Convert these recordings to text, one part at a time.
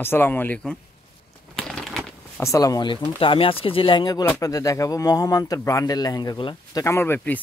আসসালামু আলাইকুম। আসসালামু আলাইকুম। তো আমি আজকে যে লেহেঙ্গাগুলো আপনাদের দেখাবো মহামান্তর ব্র্যান্ডের লেহেঙ্গাগুলো। তো কামাল ভাই প্লিজ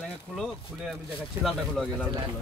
লেহেঙ্গা খুলো খুলে আমি দেখাচ্ছি লালটা খুলো আগে লালটা খুলো।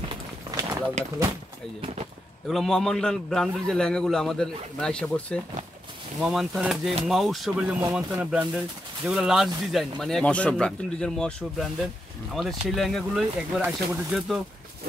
লালটা খুলো এই যে। এগুলো ব্র্যান্ডের যে লেহেঙ্গাগুলো আমাদের আইসা পড়ছে মোহাম্মদ যে মহা উৎসবের যে মোহাম্মদ খানের ব্র্যান্ডের যেগুলো লাস্ট ডিজাইন মানে নতুন ডিজাইন মহোৎসব ব্র্যান্ডের আমাদের সেই লেহেঙ্গাগুলোই একবার আইসা পড়ছে। যেহেতু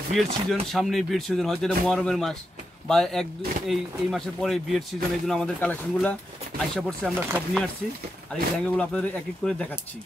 বিয়ের সিজন সামনে বিয়ের সিজন হয়তো এটা মহরমের মাস। বা এক দু- এই এই মাসের পরে বিয়ের সিজন এই জন্য আমাদের কালেকশনগুলো আইসা পড়ছে আমরা সব নিয়ে আসছি। আর এই লেহেঙ্গাগুলো আপনাদের এক এক করে দেখাচ্ছি।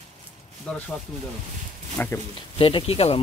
ধরো সব তুমি ধরো। ওকে তো এটা কি কালার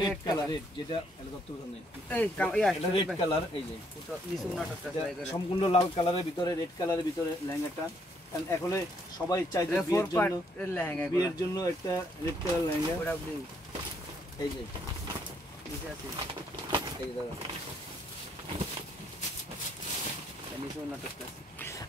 রেড? কালার রেড যেটা এটা ইয়া, রেড কালার এই যে। সম্পূর্ণ লাল কালারের ভিতরে রেড কালারের ভিতরে লেহেঙ্গাটা। কারণ এখন সবাই চাই যে বিয়ের জন্য। বিয়ের একটা রেড কালার লেহেঙ্গা। এই যে। এই যে দাদা এই নিচে উনাটা আছে।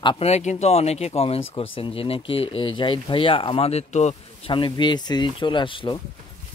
আপনারা কিন্তু অনেকে কমেন্টস করছেন যে নাকি জাহিদ ভাইয়া আমাদের তো সামনে বিয়ের সিজন চলে আসলো।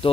তো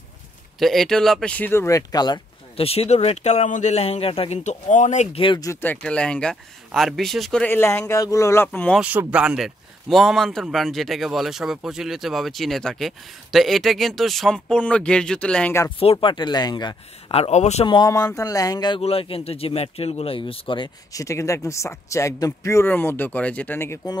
তো এটা হলো আপনার সিঁদুর রেড কালার তো সিঁদুর রেড কালার মধ্যে লেহেঙ্গাটা কিন্তু অনেক ঘেরযুক্ত একটা লেহেঙ্গা। আর বিশেষ করে এই লেহেঙ্গাগুলো হলো আপনার মৎস্য ব্র্যান্ডের মহামান্তন ব্র্যান্ড যেটাকে বলে সবাই প্রচলিতভাবে চিনে থাকে। তো এটা কিন্তু সম্পূর্ণ ঘেরযুক্ত লেহেঙ্গা আর ফোর পার্টের লেহেঙ্গা। আর অবশ্য মহামান্তন লেহেঙ্গাগুলো কিন্তু যে ম্যাটেরিয়ালগুলো ইউজ করে সেটা কিন্তু একদম সাচ্চা একদম পিওরের মধ্যে করে যেটা নাকি কোনো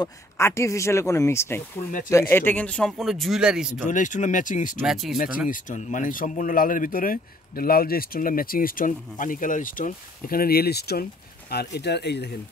আর্টিফিশিয়ালি কোনো মিক্স নেই। তো এটা কিন্তু সম্পূর্ণ jewellery stone jewellery stone matching stone matching stone মানে সম্পূর্ণ লালের ভিতরে লাল যে স্টোনটা ম্যাচিং স্টোন পানি কালার স্টোন এখানে রিয়েল স্টোন আর এটা এই যে দেখেন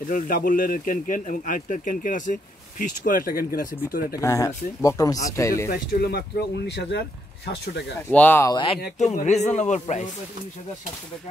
এটা হলো ডাবল লেয়ারের ক্যান ক্যান এবং আরেকটা ক্যান ক্যান আছে ফিস্ট করা একটা ক্যান ক্যান আছে ভিতরে একটা ক্যান হ্যাঁ আছে। বক্টম আর স্টাইলে প্রাইসটা হলো মাত্র উনিশ হাজার সাতশো টাকা। ওয়াও একদম রিজনেবল প্রাইস উনিশ হাজার সাতশো টাকা।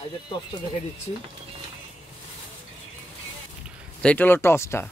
আর টপটা দেখা দিচ্ছি। এটা হলো টসটা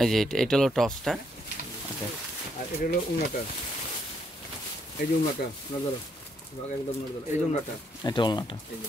এই যে এটা- হলো টসটা আর এটা হলো উন্নাটা এই যে উন্নাটা নজর এই যে উন্নাটা এটা ওলনাটা এই যে।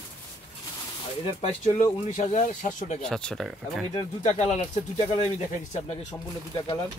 এটার প্রাইস হলো উনিশ হাজার সাতশো টাকা। সাতশো টাকা এবং এটার দুটা কালার আছে দুটা কালার আমি দেখাই দিচ্ছি আপনাকে সম্পূর্ণ দুটা কালার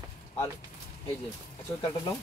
আর এই যে আচ্ছা ওই কালারটা নাও।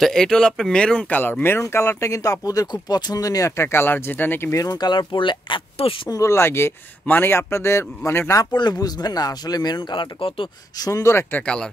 তো এটা হলো আপনার মেরুন কালার মেরুন কালারটা কিন্তু আপুদের খুব পছন্দনীয় একটা কালার যেটা নাকি মেরুন কালার পরলে এত সুন্দর লাগে। মানে আপনাদের মানে না পড়লে বুঝবেন না আসলে মেরুন কালারটা কত সুন্দর একটা কালার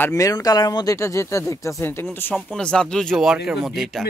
আর মেরুন কালারের মধ্যে এটা যেটা দেখতেছেন এটা কিন্তু সম্পূর্ণ জাদ্রুজ ওয়ার্কের মধ্যে এটা।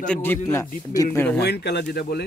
একটা ডিপ না ডিপ মেরুন wine color যেটা বলে।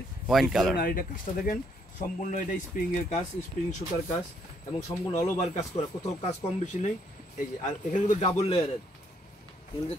Color। maroon, আর এটা কাজটা দেখেন সম্পূর্ণ এটা স্প্রিং এর কাজ স্প্রিং সুতার কাজ এবং সম্পূর্ণ অল ওভার কাজ করা কোথাও কাজ কম বেশি নেই। এই যে আর এখানে কিন্তু ডাবল লেয়ারের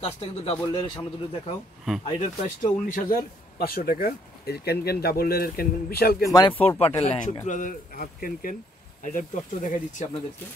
কাজটা কিন্তু ডাবল লেয়ারের সামনে দুটো দেখাও। আর এটার প্রাইসটা উনিশ হাজার পাঁচশো টাকা। এই যে ক্যান ক্যান ডাবল লেয়ারের ক্যান ক্যান বিশাল ক্যান মানে ফোর পার্টের লেহেঙ্গা। সত্তর হাজার হাফ ক্যান ক্যান আর এটার টপটা দেখা দিচ্ছি আপনাদেরকে।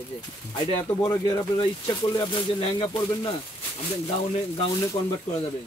এই যে এটা এত বড় গিয়ার আপনারা ইচ্ছা করলে আপনার যে লেহেঙ্গা পরবেন না আপনার গাউনে গাউনে কনভার্ট করা যাবে।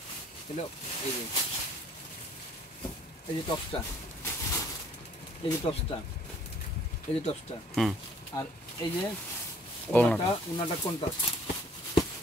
এটা এই যে এই যে টপসটা এই যে টপসটা এই যে টপসটা আর এই যে ওড়নাটা। উনাটা উনাটা কন্ট্রাস্ট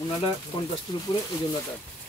উনাটা কন্ট্রাস্টের উপরে এই যে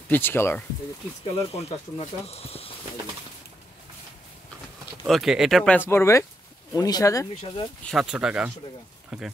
পিচ কালার এই যে পিচ কালার কন্ট্রাস্ট যে ওকে এটার প্রাইস পড়বে উনিশ হাজার সাতশো টাকা। ওকে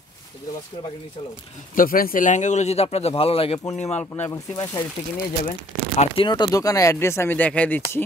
তো ফ্রেন্ডস এই লেহেঙ্গাগুলো যদি আপনাদের ভালো লাগে পূর্ণিমা আলপনা এবং সীমা শাড়ি থেকে নিয়ে যাবেন। আর তিনোটা দোকানের অ্যাড্রেস আমি দেখাই দিচ্ছি।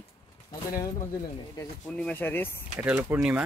পূর্ণিমা শাড়িস এটা হলো পূর্ণিমা।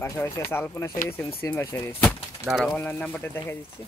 পাশাপাশি আছে আলপনা শাড়িস এবং সিম্বা শাড়িস দাঁড়াও। অনলাইন নাম্বারটা দেখাই দিচ্ছি।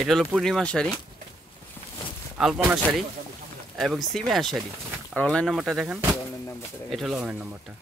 এটা হলো পূর্ণিমা শাড়ি আলপনা শাড়ি এবং সিমিয়া শাড়ি। আর অনলাইন নাম্বারটা দেখেন। অনলাইন নাম্বারটা এটা হলো অনলাইন নাম্বারটা